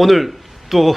오늘 또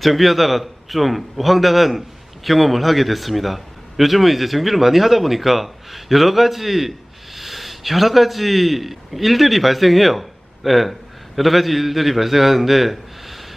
정비하다가 좀 황당한 경험을 하게 됐습니다. 요즘은 이제 정비를 많이 하다 보니까 여러 가지 여러 가지 일들이 발생해요. 네, 여러 가지 일들이 발생하는데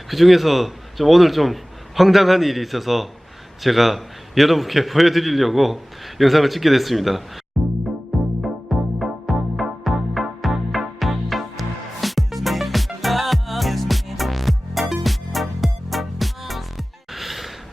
그 중에서 좀 오늘 좀 황당한 일이 있어서 제가 여러분께 보여드리려고 영상을 찍게 됐습니다.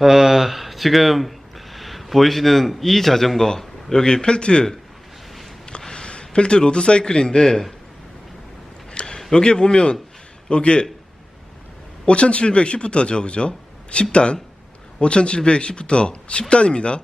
아, 지금 보이시는 이 자전거 여기 펠트 펠트 로드 사이클인데 여기에 보면 여기에 5700 시프터죠 그죠? 10단. 5700 시프터 10단입니다.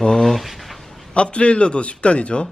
어, 앞 트레일러도 10단이죠.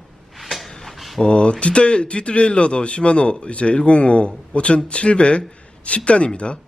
어, 뒷, 뒷 트레일러도 시마노 이제 105 5700 10단입니다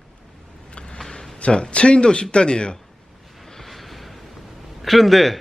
자, 체인도 10단이에요. 그런데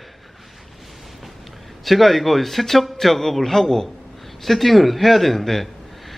제가 이거 세척 작업을 하고 세팅을 해야 되는데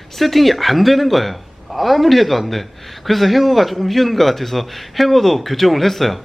세팅이 안 되는 거예요. 아무리 해도 안 돼. 그래서 행어가 조금 휘는 것 같아서 행어도 교정을 했어요.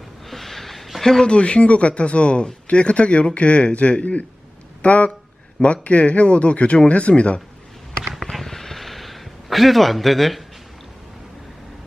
행어도 휜것 같아서 깨끗하게 이렇게 이제 일- 딱 맞게 행어도 교정을 했습니다. 그래도 안 되네?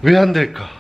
왜 안 될까?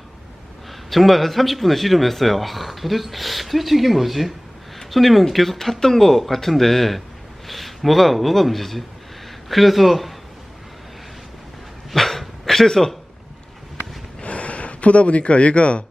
정말 한 30분을 씨름했어요. 아, 도대체, 도대체 이게 뭐지? 손님은 계속 탔던 것 같은데, 뭐가, 뭐가 문제지? 그래서, 그래서, 보다 보니까 얘가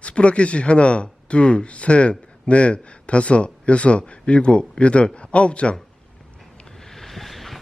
스프라켓이 하나, 둘, 셋, 넷, 다섯, 여섯, 일곱, 여덟, 아홉 장.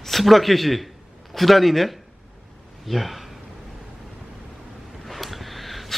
스프라켓이 9단이네? 이야.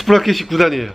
스프라켓이 9단이에요.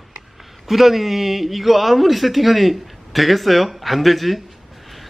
9단이 이거 아무리 세팅하니 되겠어요? 안 되지?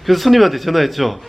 그래서 손님한테 전화했죠.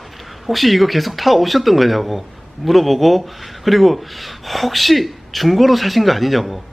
혹시 이거 계속 타 오셨던 거냐고 물어보고 그리고 혹시 중고로 사신 거 아니냐고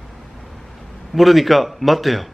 물으니까 맞대요.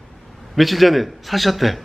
며칠 전에 사셨대.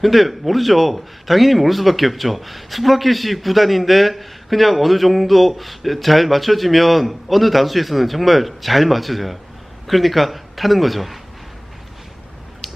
근데 모르죠. 당연히 모를 수밖에 없죠. 스프라켓이 9단인데 그냥 어느 정도 잘 맞춰지면 어느 단수에서는 정말 잘 맞춰져요. 그러니까 타는 거죠.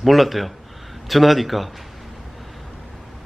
몰랐대요. 전화하니까.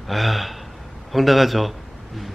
아, 황당하죠. 음.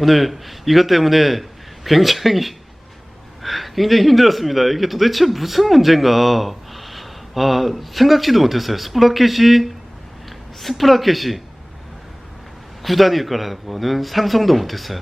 오늘 이것 때문에 굉장히, 굉장히 힘들었습니다. 이게 도대체 무슨 문제인가. 아, 생각지도 못했어요. 스프라켓이, 스프라켓이 9단일 거라고는 상상도 못했어요.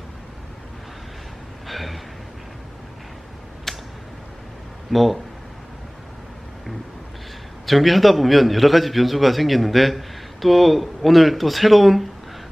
뭐, 정비하다 보면 여러 가지 변수가 생기는데 또 오늘 또 새로운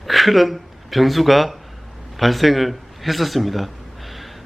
그런 변수가 발생을 했었습니다.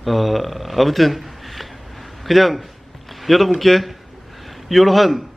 어, 아무튼 그냥 여러분께 이러한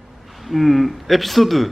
음, 에피소드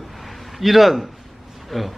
이러한 어,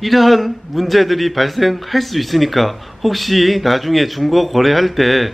이러한 문제들이 발생할 수 있으니까 혹시 나중에 중고 거래할 때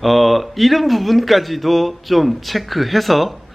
어, 이런 부분까지도 좀 체크해서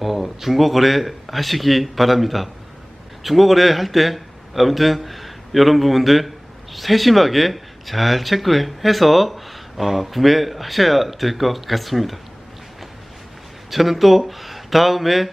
어, 중고 거래 하시기 바랍니다. 중고 거래 할 때 아무튼 이런 부분들 세심하게 잘 체크해서 어, 구매하셔야 될 것 같습니다. 저는 또 다음에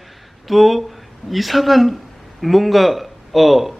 또 이상한 뭔가 어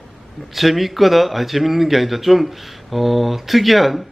재미있거나 아니 재밌는 게 아니라 좀 어, 특이한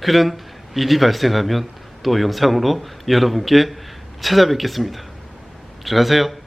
그런 일이 발생하면 또 영상으로 여러분께 찾아뵙겠습니다. 들어가세요.